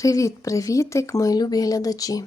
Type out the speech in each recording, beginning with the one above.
Привіт-привітик, мої любі глядачі!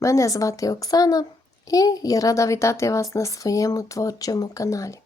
Мене звати Оксана і я рада вітати вас на своєму творчому каналі.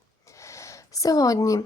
Сьогодні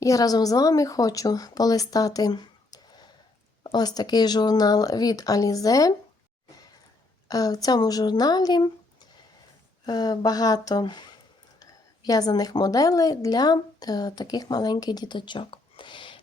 я разом з вами хочу полистати ось такий журнал від Alize. Е, В цьому журналі е, багато в'язаних моделей для е, таких маленьких діточок.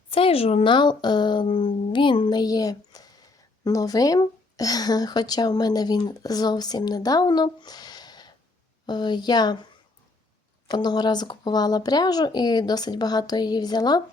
Цей журнал е, він не є новим, хоча в мене він зовсім недавно. Е, Я одного разу купувала пряжу і досить багато її взяла.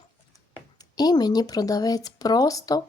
І мені продавець просто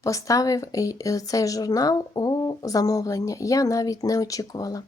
поставив е, цей журнал у замовлення. Я навіть не очікувала.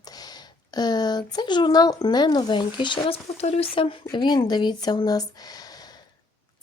Е, Цей журнал не новенький, ще раз повторюся. Він, дивіться, у нас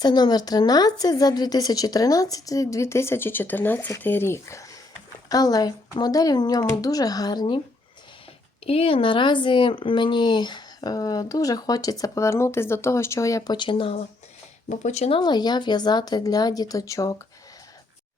це номер 13 за 2013-2014 рік. Але моделі в ньому дуже гарні. І наразі мені е, дуже хочеться повернутися до того, чого я починала. Бо починала я в'язати для діточок.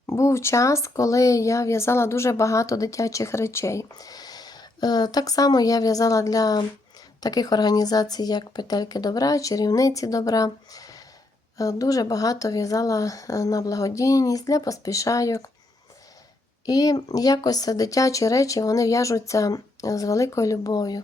Був час, коли я в'язала дуже багато дитячих речей. Е, так само я в'язала для таких організацій, як Петельки Добра, Чарівниці Добра. Е, Дуже багато в'язала е, на благодійність для поспішайок. І якось дитячі речі вони в'яжуться е, з великою любов'ю.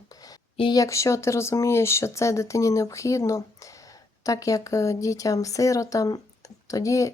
І якщо ти розумієш, що це дитині необхідно, так як дітям-сиротам, тоді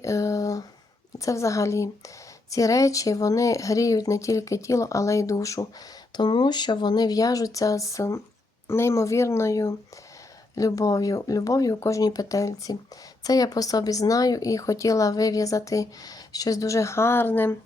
це взагалі ці речі вони гріють не тільки тіло, але й душу, тому що вони в'яжуться з неймовірною любов'ю, любов'ю у кожній петельці. Це я по собі знаю і хотіла вив'язати щось дуже гарне,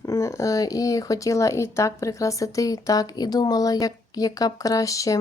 е, і хотіла і так прикрасити, і так, і думала, як, яка б краще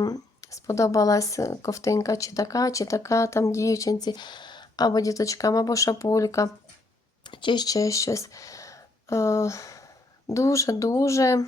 сподобалась ковтинка, чи така, чи така там дівчинці, або діточкам, або шапулька, чи ще щось. Дуже-дуже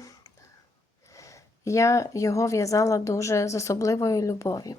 я його в'язала дуже з особливою любов'ю.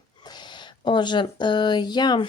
Отже, е, я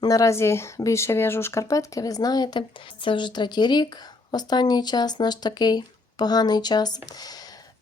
наразі більше в'яжу шкарпетки, ви знаєте. Це вже третій рік, останній час, наш такий поганий час.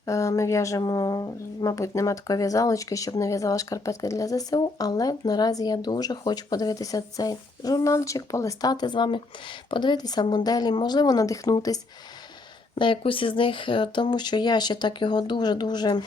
Е, Ми в'яжемо, мабуть, нема такої в'язалочки, щоб не в'язала шкарпетки для ЗСУ, але наразі я дуже хочу подивитися цей журнальчик, полистати з вами, подивитися моделі, можливо, надихнутись на якусь із них, е, тому що я ще так його дуже-дуже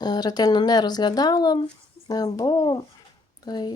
ретельно не розглядала, бо,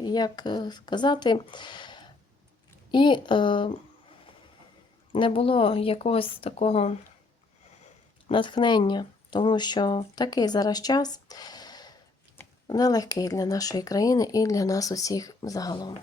як е, сказати, і е, не було якогось такого натхнення, тому що такий зараз час нелегкий для нашої країни і для нас усіх загалом.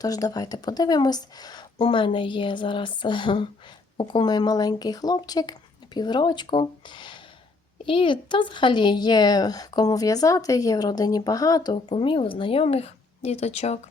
Тож, давайте подивимось. У мене є зараз у куми маленький хлопчик, піврочку. І та взагалі є кому в'язати, є в родині багато, кумів, знайомих діточок.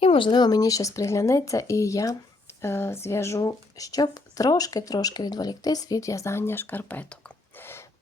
І, можливо, мені щось приглянеться, і я е, зв'яжу, щоб трошки-трошки відволіктись від в'язання шкарпеток.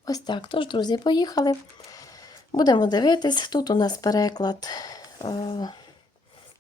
Ось так. Тож, друзі, поїхали. Будемо дивитись. Тут у нас переклад, е,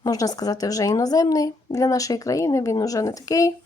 можна сказати, вже іноземний для нашої країни. Він вже не такий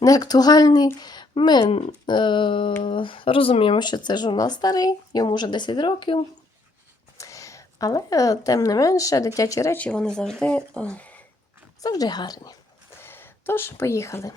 неактуальний. Ми е, розуміємо, що це журнал старий, йому вже 10 років. Але, е, тим не менше, дитячі речі вони завжди, о, завжди гарні. Тож, поїхали.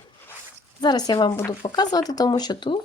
Зараз я вам буду показувати, тому що тут,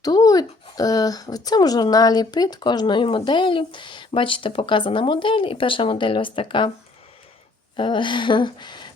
тут е, в цьому журналі під кожною моделлю, бачите, показана модель, і перша модель ось така. Е,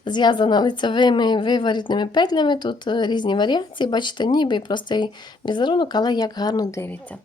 зв'язана лицевими виворітними петлями. Тут е, різні варіації, бачите, ніби простий візерунок, але як гарно дивиться.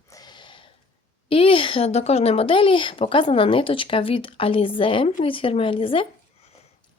І е, до кожної моделі показана ниточка від Alize, від фірми Alize.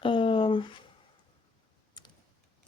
Е,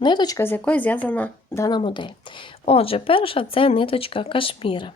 Ниточка, з якої зв'язана дана модель. Отже, перша це ниточка кашміра.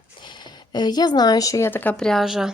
Я знаю, що є така пряжа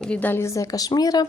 від Alize кашміра.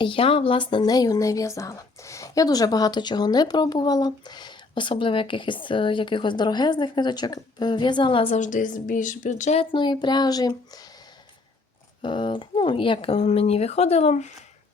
Я, власне, нею не в'язала. Я дуже багато чого не пробувала, особливо якихось, е, якихось дорогезних ниточок. Е, В'язала завжди з більш бюджетної пряжі. Е, Ну, як мені виходило.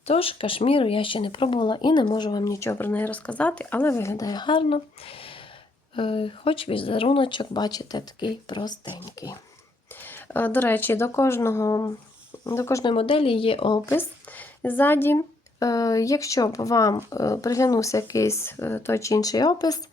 Тож, кашміру я ще не пробувала і не можу вам нічого про неї розказати, але виглядає гарно. Хоч візеруночок, бачите, такий простенький. До речі, до, кожного, до кожної моделі є опис ззаді. Е, Якщо б вам е, приглянувся якийсь е, той чи інший опис,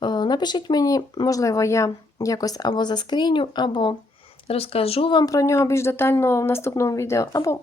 напишіть мені, можливо, я якось або заскріню, або розкажу вам про нього більш детально в наступному відео, або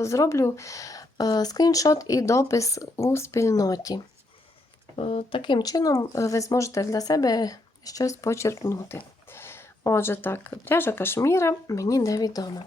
зроблю скріншот і допис у спільноті. Таким чином ви зможете для себе щось почерпнути. Отже, так, пряжа кашміра мені невідома.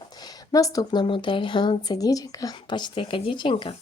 Наступна модель це дівчинка. Бачите, яка дівчинка.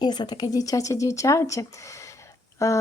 І це таке дівчаче-дівчаче.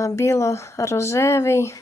Біло-рожевий.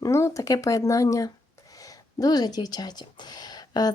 Ну, таке поєднання дуже дівчаче.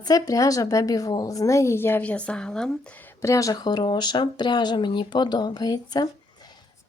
Це пряжа Baby Wool. З неї я в'язала. Пряжа хороша, пряжа мені подобається.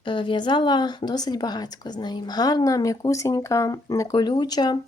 Е, В'язала досить багатько з нею. Гарна, м'якусінька, не колюча,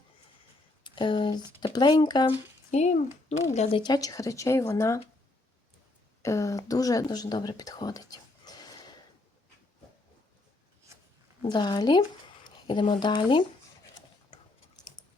е, тепленька. І ну, для дитячих речей вона е, дуже-дуже добре підходить. Далі, йдемо далі.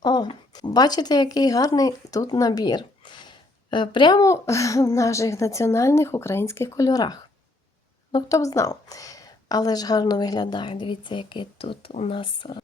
О, бачите, який гарний тут набір. Е, Прямо в наших національних українських кольорах. Ну, хто б знав. Але ж гарно виглядає. Дивіться, який тут у нас е,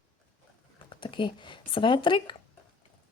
такий светрик.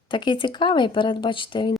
Такий цікавий. Перед, бачите, він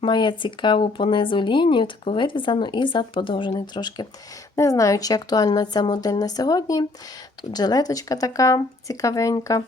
має цікаву понизу лінію, таку вирізану і зад подовжений трошки. Не знаю, чи актуальна ця модель на сьогодні. Тут жилеточка така цікавенька.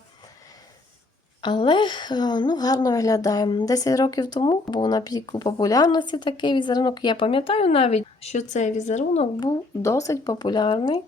Але е, ну, гарно виглядає. 10 років тому був на піку популярності такий візерунок. Я пам'ятаю навіть, що цей візерунок був досить популярний.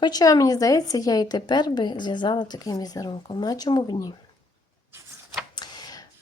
Хоча, мені здається, я і тепер би зв'язала таким візерунком. А чому б ні?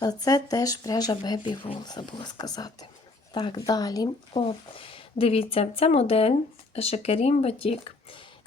А Це теж пряжа Baby Wool, забула сказати. Так, далі. О, дивіться, ця модель Шекерім Батік.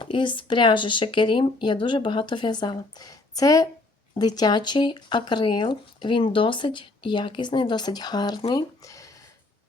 Із пряжі Шекерім я дуже багато в'язала. Це дитячий акрил, він досить якісний, досить гарний.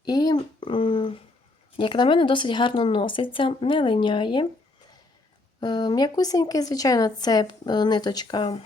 І, як на мене, досить гарно носиться, не линяє. Е, М'якусенький, звичайно, це е, ниточка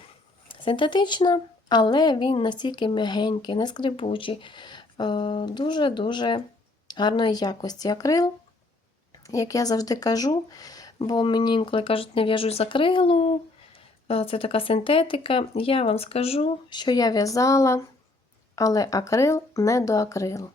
синтетична, але він настільки м'ягенький, не скрипучий, е, дуже-дуже гарної якості. Акрил, як я завжди кажу, бо мені інколи кажуть, не в'яжу з акрилу, е, це така синтетика. Я вам скажу, що я в'язала, але акрил не до акрилу.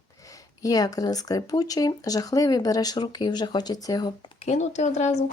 Є акрил скрипучий, жахливий, береш руки і вже хочеться його кинути одразу.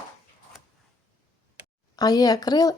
А є акрил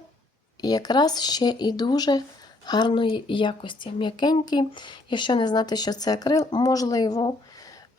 якраз ще і дуже гарної якості. М'якенький. Якщо не знати, що це акрил, можливо,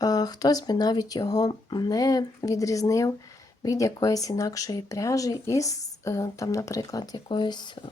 е, хтось би навіть його не відрізнив від якоїсь інакшої пряжі із, е, там, наприклад, якоюсь е,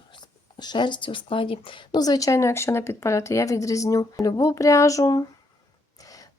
шерстю в складі. Ну, звичайно, якщо не підпаляти, я відрізню любу пряжу.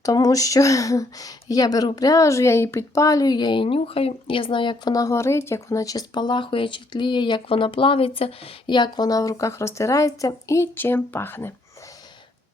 Тому що я беру пряжу, я її підпалюю, я її нюхаю. Я знаю, як вона горить, як вона чи спалахує, чи тліє, як вона плавиться, як вона в руках розтирається і чим пахне.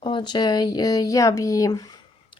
Отже, е, я б її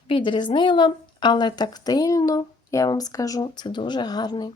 відрізнила, але тактильно, я вам скажу, це дуже гарний,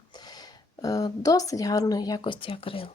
е, досить гарної якості акрил.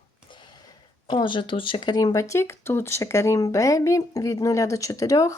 Отже, тут Шекарім Батік, тут Шекарім Бебі від 0 до 4.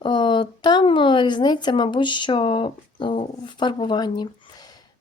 О, Там е, різниця, мабуть, що ну, в фарбуванні.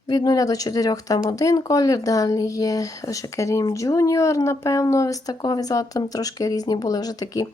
Від 0 до 4 там один колір, далі є Шекерім Junior, напевно, ось такого трошки різні були вже такі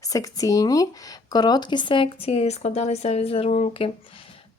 секційні, короткі секції, складалися візерунки.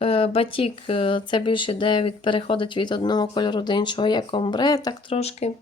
Е, Батік е, це більше йде від, переходить від одного кольору до іншого, як омбре, так трошки.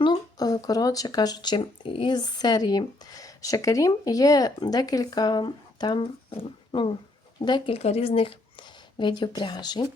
Ну, е, коротше кажучи, із серії Шекерім є декілька там ну, декілька різних видів пряжі.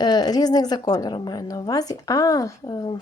Е, різних за кольором маю на увазі, а е,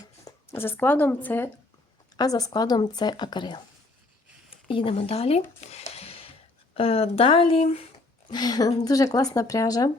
за складом це, а за складом це акрил. Їдемо далі. Е, далі дуже класна пряжа.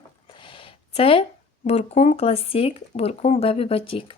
Це Буркум Classic, Буркум Baby Batik.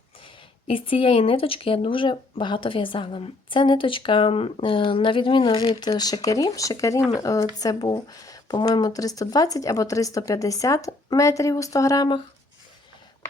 Із цієї ниточки я дуже багато в'язала. Ця ниточка, е, на відміну від шекерів, шекерім е, це був, по-моєму, 320 або 350 метрів у 100 грамах,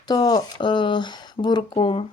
то е, буркум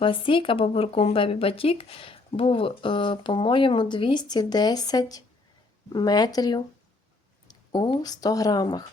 Classic або Буркум Baby Batik був, е, по-моєму, 210 метрів у 100 грамах.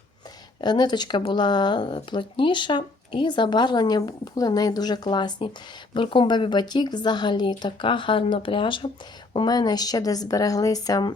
Е, Ниточка була плотніша і забарвлення були в неї дуже класні. Буркум Baby Batik взагалі така гарна пряжа. У мене ще десь збереглися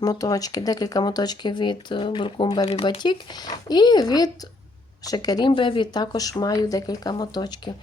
моточки, декілька моточків від е, Буркум Baby Batik і від Шекерім Baby також маю декілька моточків.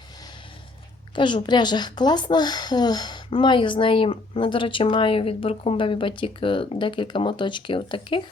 Кажу, пряжа класна. Е, Маю з неї, ну, до речі, маю від Буркум Baby Batik декілька моточків таких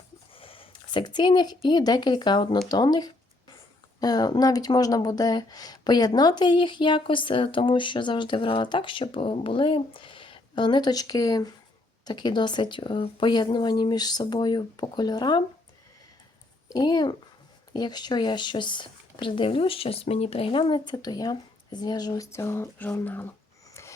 секційних і декілька однотонних. Е, Навіть можна буде поєднати їх якось, е, тому що завжди брала так, щоб були е, ниточки такі досить поєднувані між собою по кольорам. І якщо я щось придивлюсь, щось мені приглянеться, то я зв'яжу з цього журналу.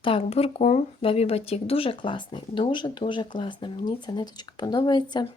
Так, буркум Baby Batik дуже класний, дуже-дуже класний. Мені ця ниточка подобається.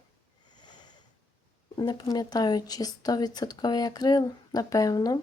Не пам'ятаю, чи 100% акрил, напевно.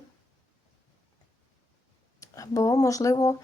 Або, можливо,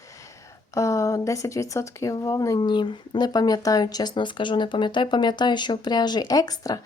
е, 10% вовни ні. Не пам'ятаю, чесно скажу, не пам'ятаю. Пам'ятаю, що в пряжі екстра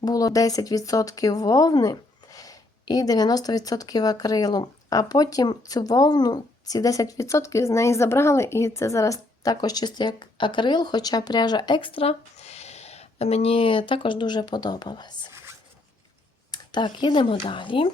було 10% вовни і 90% акрилу. А потім цю вовну, ці 10% з неї забрали, і це зараз також чисто як акрил, хоча пряжа екстра мені також дуже подобалась. Так, їдемо далі.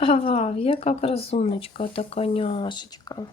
Вау, яка красунечка, та коняшечка.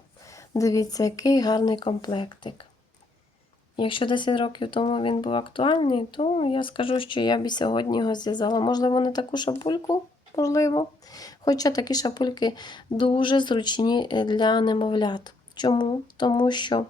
Дивіться, який гарний комплектик. Якщо 10 років тому він був актуальний, то я скажу, що я б сьогодні його зв'язала. Можливо, не таку шапульку, можливо. Хоча такі шапульки дуже зручні для немовлят. Чому? Тому що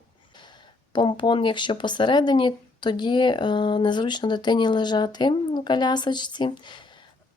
помпон, якщо посередині, тоді е, незручно дитині лежати в колясочці.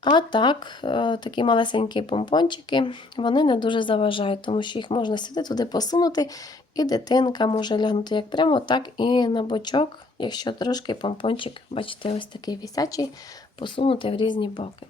А так, е, такі малесенькі помпончики, вони не дуже заважають, тому що їх можна сюди туди посунути, і дитинка може лягнути як прямо, так і на бочок, якщо трошки помпончик, бачите, ось такий висячий, посунути в різні боки.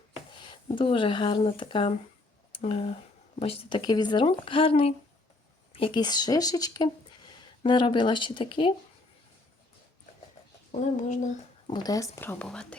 Дуже гарна така, е, бачите, такий візерунок гарний, якісь шишечки. Не робила ще такі, але можна буде спробувати.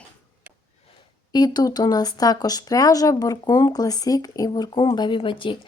І тут у нас також пряжа Буркум Classic і Буркум Baby Batik.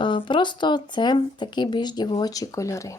Е, Просто це такі більш дівочі кольори.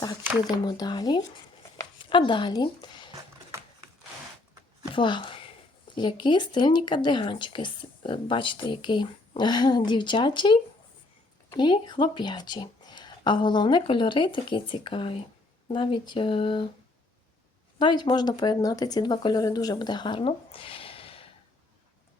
Так, їдемо далі. А далі. Вау! Які стильні кардиганчики. Е, Бачите, який дівчачий і хлоп'ячий. А головне, кольори такі цікаві. Навіть, е, навіть можна поєднати ці два кольори, дуже буде гарно.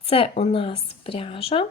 Це у нас пряжа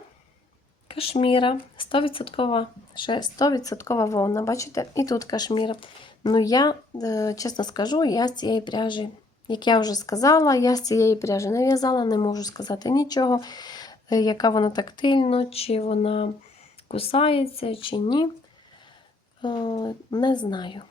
кашміра, 100%, ще 100% вовна. Бачите? І тут кашміра. Ну, я, е, чесно скажу, я з цієї пряжі, як я вже сказала, я з цієї пряжі не в'язала, не можу сказати нічого, е, яка вона тактильно, чи вона кусається, чи ні. Е, Не знаю.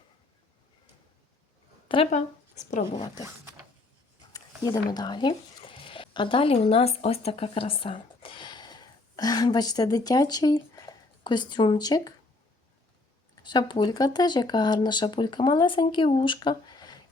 Треба спробувати. Їдемо далі. А далі у нас ось така краса. Бачите, дитячий костюмчик. Шапулька теж, яка гарна шапулька, малесенькі вушка.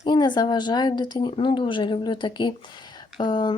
І не заважають дитині. Ну, дуже люблю такі е,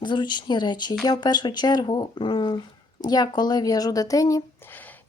зручні речі. Я в першу чергу, я коли в'яжу дитині,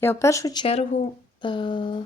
я в першу чергу е,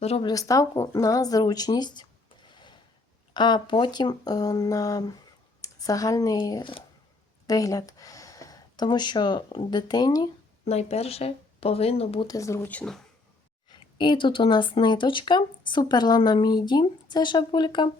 роблю ставку на зручність, а потім е, на загальний вигляд. Тому що дитині найперше повинно бути зручно. І тут у нас ниточка Суперлана Міді, це шапулька.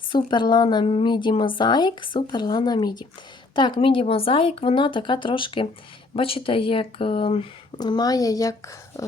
Суперлана Міді Мозаїк, Суперлана Міді. Так, Міді Мозаїк, вона така трошки, бачите, як е, має як е,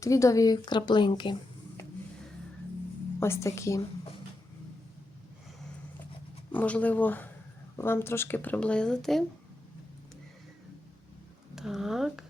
твідові краплинки. Ось такі. Можливо, вам трошки приблизити. Так.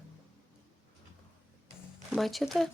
Бачите?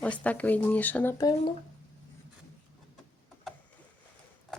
Ось так видніше, напевно.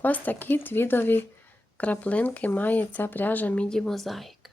Ось такі твідові краплинки має ця пряжа Міді Мозаїк.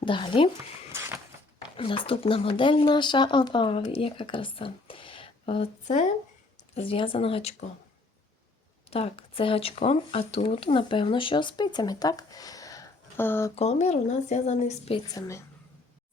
Далі Наступна модель наша. Опа, яка краса. Це зв'язано гачком. Так, це гачком, а тут, напевно, що спицями, так? Комір у нас зв'язаний спицями.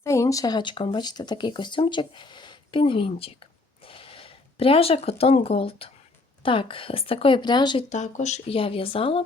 Це інше гачком. Бачите, такий костюмчик, пінгвінчик. Пряжа Cotton Gold. Так, з такої пряжі також я в'язала.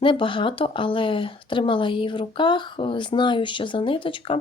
Небагато, але тримала її в руках. Знаю, що за ниточка.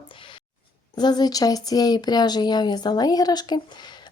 Зазвичай з цієї пряжі я в'язала іграшки,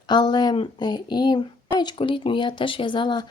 але е, і маєчку літню я теж в'язала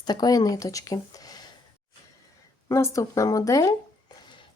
з такої ниточки. Наступна модель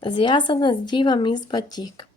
зв'язана з Діва Міс Батік.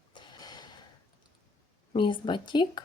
Міс Батік.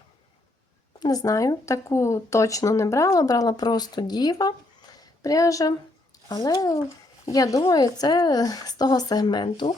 Не знаю, таку точно не брала, брала просто діва пряжа. Але я думаю, це з того сегменту,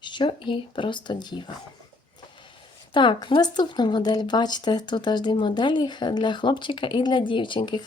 що і просто діва. Так, наступна модель, бачите, тут аж дві моделі для хлопчика і для дівчинки.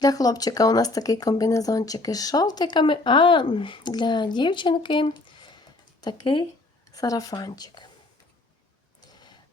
Для хлопчика у нас такий комбінезончик із шортиками, а для дівчинки такий сарафанчик.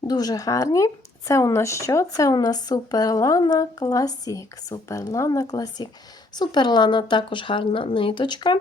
Дуже гарні. Це у нас що? Це у нас Суперлана Класік. Суперлана Класік. Суперлана також гарна ниточка.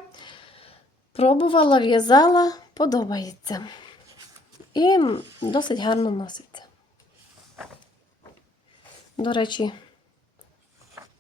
Пробувала, в'язала, подобається. І досить гарно носиться. До речі,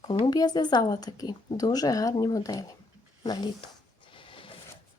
кому б я зв'язала такі дуже гарні моделі на літо.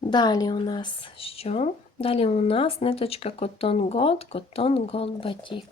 Далі у нас що? Далі у нас ниточка Cotton Gold, Cotton Gold Batik.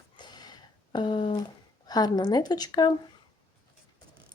Е, гарна ниточка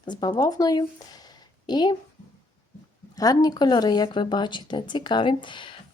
з бавовною. І гарні кольори, як ви бачите, цікаві.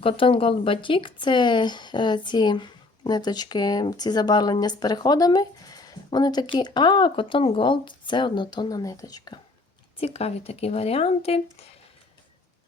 Cotton Gold Batik це е, ці ниточки, ці забарвлення з переходами. Вони такі, а Cotton Gold це однотонна ниточка. Цікаві такі варіанти.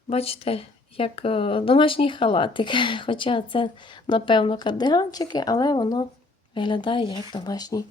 Бачите, як е, домашній халатик. Хоча це, напевно, кардиганчики, але воно виглядає як домашній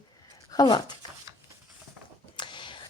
халатик.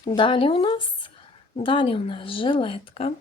Далі у нас, далі у нас жилетка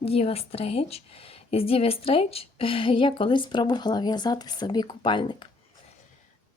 Діва Стрейч. Із Діві Стрейч я колись спробувала в'язати собі купальник.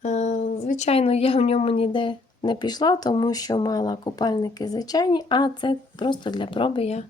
Е, Звичайно, я в ньому ніде не пішла, тому що мала купальники звичайні, а це просто для проби я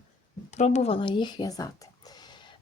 пробувала їх в'язати.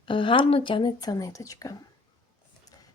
Е, Гарно тянеться ниточка.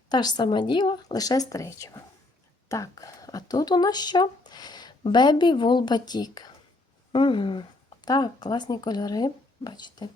Та ж сама діва, лише стрейчева. Так, а тут у нас що? Wool Batik. Угу. Так, класні кольори, бачите.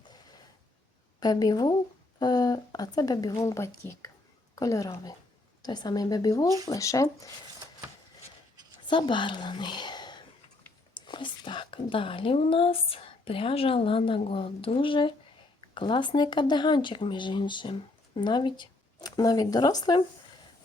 Wool, е, а це Baby Wool Batik. Кольоровий. Той самий Wool, лише забарвлений. Ось так. Далі у нас пряжа Gold. Дуже класний кардиганчик, між іншим. Навіть, навіть дорослим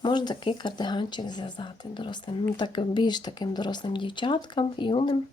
можна такий кардиганчик зв'язати. Дорослим. Ну, так, більш таким дорослим дівчаткам, юним.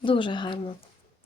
Дуже гарно.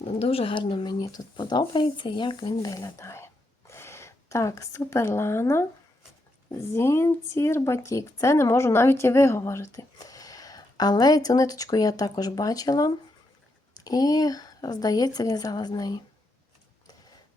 Дуже гарно мені тут подобається, як він виглядає. Так, суперлана. Зінцір батік. Це не можу навіть і виговорити. Але цю ниточку я також бачила. І, здається, в'язала з неї.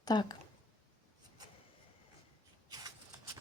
Так.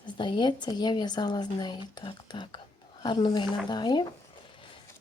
Здається, я в'язала з неї. Так, так. Гарно виглядає.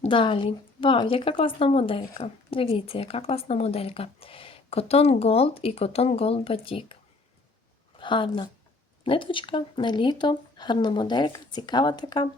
Далі. Вау, яка класна моделька. Дивіться, яка класна моделька. Cotton Gold і Cotton Gold Batik. Гарна ниточка на літо, гарна моделька, цікава така.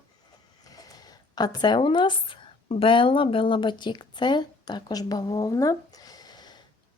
А це у нас Bella, Bella Batik. Це також бавовна.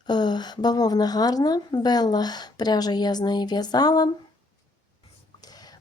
Е, Бавовна гарна. Белла пряжа я з неї в'язала.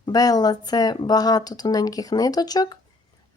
Белла це багато тоненьких ниточок,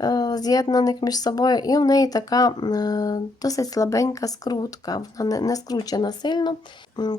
е, з'єднаних між собою, і в неї така е, досить слабенька скрутка. Вона не скручена сильно.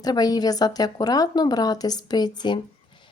Треба її в'язати акуратно, брати спиці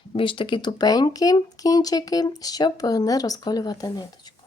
більш такі тупенькі кінчики, щоб не розколювати ниточку.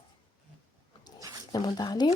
Йдемо далі.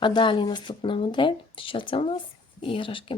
А далі наступна модель. Що це у нас? Іграшки.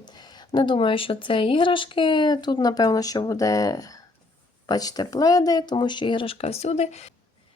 Не думаю, що це іграшки. Тут, напевно, що буде, бачите, пледи, тому що іграшка всюди.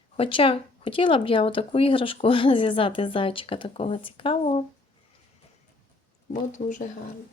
Хоча хотіла б я отаку іграшку зв'язати зайчика такого цікавого, бо дуже гарно.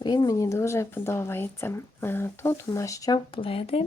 Він мені дуже подобається. Е, Тут у нас що пледи.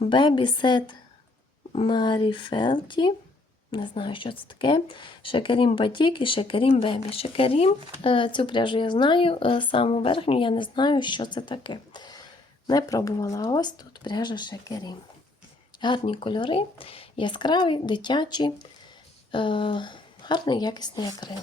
Baby set Маріфелті. Не знаю, що це таке. Шекерім Батік і Шекерім Бебі. Шекерім, е, цю пряжу я знаю, е, саму верхню я не знаю, що це таке. Не пробувала. Ось тут пряжа Шекерім. Гарні кольори, яскраві, дитячі, гарний якісний акрил.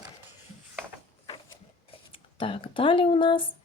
Так, далі у нас.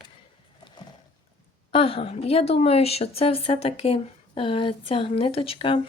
Ага, я думаю, що це все-таки е, ця ниточка.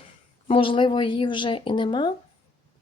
Можливо, її вже і нема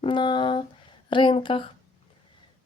на ринках.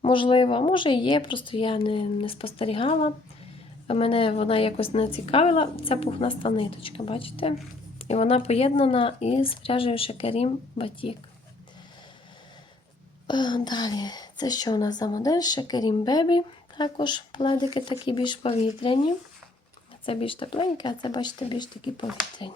Можливо, може і є, просто я не, не спостерігала. Мене вона якось не цікавила. Ця пухнаста ниточка, бачите? І вона поєднана із пряжею Шекерім Батік. Е, Далі, це що у нас за модель? Шекерім Бебі. Також пледики такі більш повітряні. Це більш тепленьке, а це, бачите, більш такі повітряні.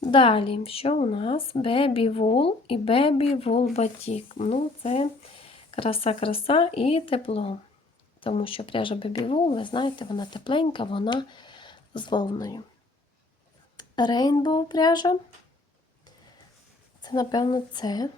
Далі, що у нас? Baby Wool і Baby Wool Batik. Ну, це краса-краса і тепло. Тому що пряжа Baby Wool, ви знаєте, вона тепленька, вона з вовною. Rainbow пряжа. Це, напевно, це.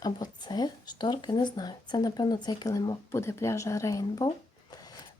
Або це шторки, не знаю. Це, напевно, цей килимок буде пряжа Rainbow.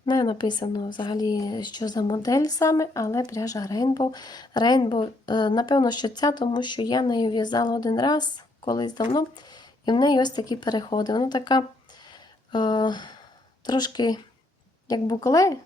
Не написано взагалі, що за модель саме, але пряжа Rainbow. Rainbow, е, напевно, що ця, тому що я нею в'язала один раз, колись давно, і в неї ось такі переходи. Вона така е, трошки як букле,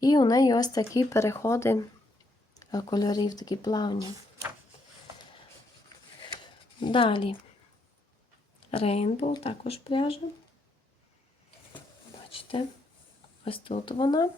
і у неї ось такі переходи е, кольорів, такі плавні. Далі. Rainbow, також пряжа. Бачите? Ось тут вона.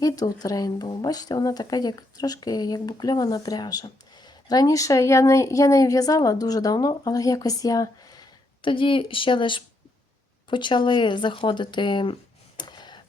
І тут рейнбоу. Бачите, вона така, як трошки як букльована пряжа. Раніше я не, я нею в'язала дуже давно, але якось я тоді ще лише почали заходити,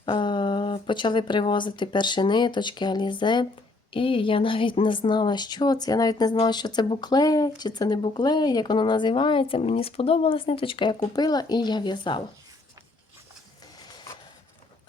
е, почали привозити перші ниточки, алізе. І я навіть не знала, що це. Я навіть не знала, що це букле, чи це не букле, як воно називається. Мені сподобалась ниточка, я купила і я в'язала.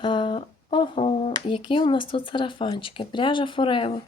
Е, ого, які у нас тут сарафанчики. Пряжа Forever.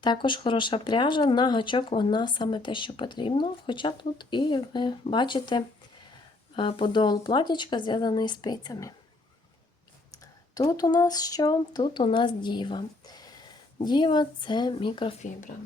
Також хороша пряжа, на гачок вона саме те, що потрібно. Хоча тут і ви бачите е, подол платічка зв'язаний спицями. Тут у нас що? Тут у нас діва. Діва це мікрофібра.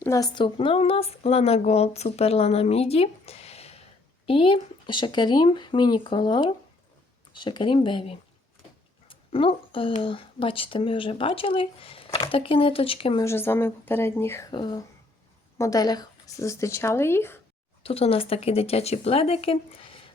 Наступна у нас Lana Gold Super Lana Midi. І Шекерім Міні-Колор, Шекерім Беві. Ну, е, бачите, ми вже бачили такі ниточки. Ми вже з вами в попередніх е, моделях зустрічали їх. Тут у нас такі дитячі пледики.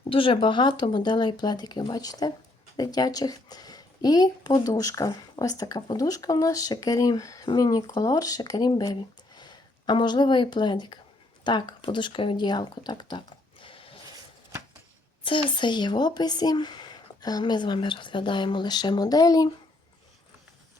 Дуже багато моделей пледиків, бачите, дитячих. І подушка. Ось така подушка у нас Шекерім Міні-Колор, Шекерім Беві. А можливо, і пледик. Так, подушка і одіялку, так, так. Це все є в описі. Е, Ми з вами розглядаємо лише моделі.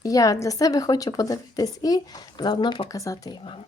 Я для себе хочу подивитись і заодно показати і вам.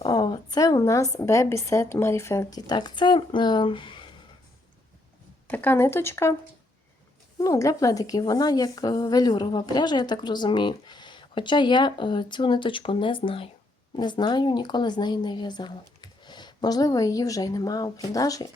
О, це у нас Baby Set Marifetti. Так, це е, така ниточка ну, для пледиків. Вона як е, велюрова пряжа, я так розумію. Хоча я е, цю ниточку не знаю. Не знаю, ніколи з нею не в'язала. Можливо, її вже й немає у продажі.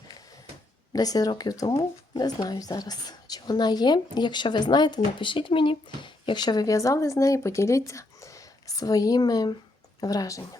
10 років тому, не знаю зараз, чи вона є. Якщо ви знаєте, напишіть мені. Якщо ви в'язали з неї, поділіться своїми враженнями.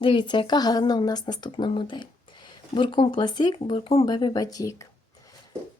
Дивіться, яка гарна у нас наступна модель. Буркум Classic, Буркум Baby Batik.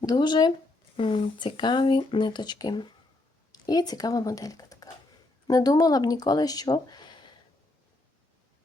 Дуже цікаві ниточки. І цікава моделька така. Не думала б ніколи, що,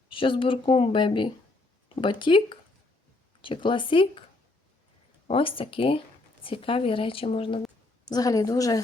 що з Буркум Baby батік чи класік. Ось такі цікаві речі можна. Взагалі дуже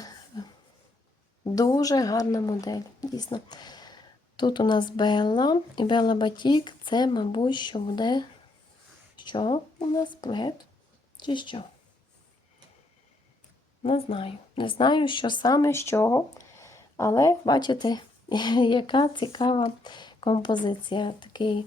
дуже гарна модель. Дійсно. Тут у нас Белла і Белла Батік це, мабуть, що буде. Що у нас плед? Чи що? Не знаю. Не знаю, що саме з чого. Але бачите, яка цікава композиція. Такий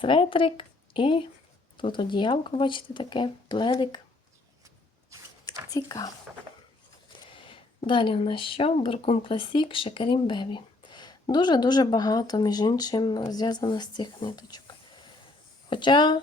светрик і тут одіялко, бачите, таке, пледик. Цікаво. Далі у нас що? Буркум Класік, Шекерім Бебі. Дуже-дуже багато, між іншим, зв'язано з цих ниточок. Хоча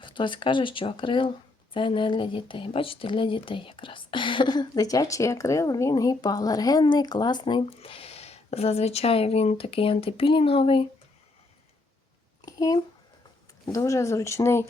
хтось каже, що акрил це не для дітей. Бачите, для дітей якраз. Дитячий акрил, він гіпоалергенний, класний. Зазвичай він такий антипілінговий і дуже зручний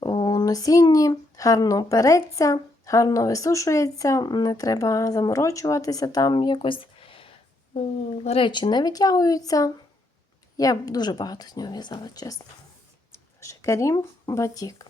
у носінні, гарно переться, гарно висушується, не треба заморочуватися там якось. Речі не витягуються. Я дуже багато з нього в'язала, чесно. Шикарім батік.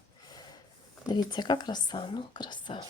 Дивіться, яка краса, ну, краса.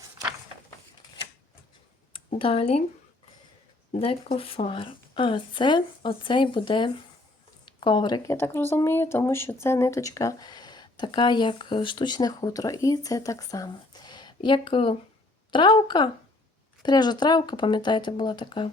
Далі декофар. А, це оцей буде коврик, я так розумію, тому що це ниточка така, як штучне хутро. І це так само. Як е, травка, пряжа травка, пам'ятаєте, була така.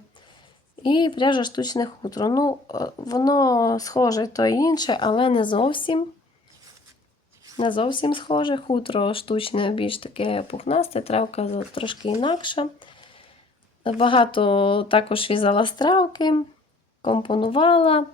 І пряжа штучне хутро. Ну, е, воно схоже то і інше, але не зовсім. Не зовсім схоже. Хутро штучне, більш таке пухнасте, травка трошки інакша. Багато також в'язала стравки, компонувала.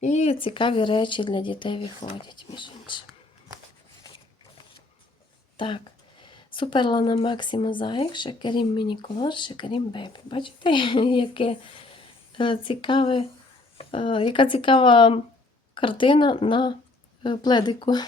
І цікаві речі для дітей виходять, між іншим. Так. Суперлана Максі Мозаїк, Шекерім Міні Колор, Шекерім Бебі. Бачите, яке е, цікаве, е, яка цікава картина на е, пледику.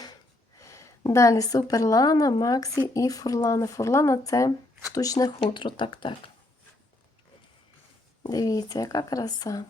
Далі Суперлана, Максі і Фурлана. Фурлана це штучне хутро. Так, так. Дивіться, яка краса.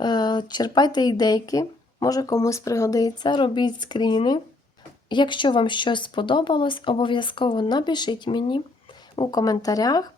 Е, Черпайте ідейки, може комусь пригодиться, робіть скріни. Якщо вам щось сподобалось, обов'язково напишіть мені у коментарях.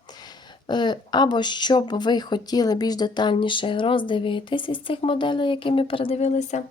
Е, Або щоб ви хотіли більш детальніше роздивитись із цих моделей, які ми передивилися.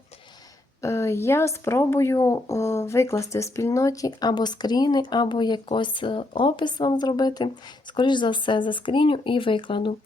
Е, Я спробую е, викласти в спільноті або скріни, або якийсь е, опис вам зробити. Скоріше за все, заскріню і викладу,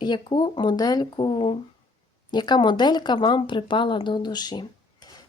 яку модельку, яка моделька вам припала до душі.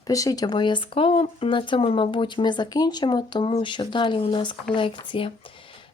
Пишіть обов'язково. На цьому, мабуть, ми закінчимо, тому що далі у нас колекція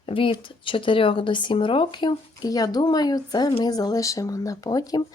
від 4 до 7 років. І я думаю, це ми залишимо на потім,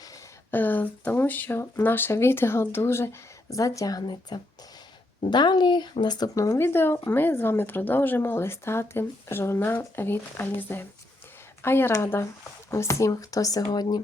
тому що наше відео дуже затягнеться. Далі, в наступному відео, ми з вами продовжимо листати журнал від Alize. А я рада усім, хто сьогодні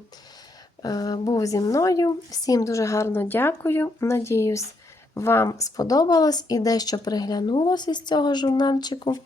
е, був зі мною. Всім дуже гарно дякую. Надіюсь, вам сподобалось і дещо приглянулось із цього журнальчику.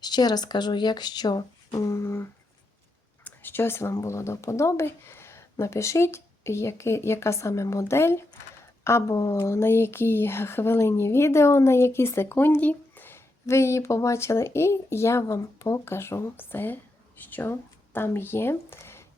Ще раз кажу, якщо щось вам було до вподоби, напишіть, яка саме модель, або на якій хвилині відео, на якій секунді ви її побачили, і я вам покажу все, що там є,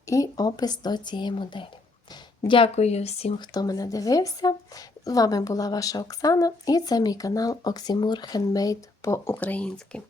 і опис до цієї моделі. Дякую всім, хто мене дивився. З вами була ваша Оксана, і це мій канал Оксімур Хендмейд по-українськи.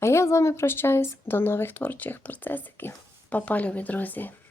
А я з вами прощаюсь до нових творчих процесиків. Па-па, любі друзі!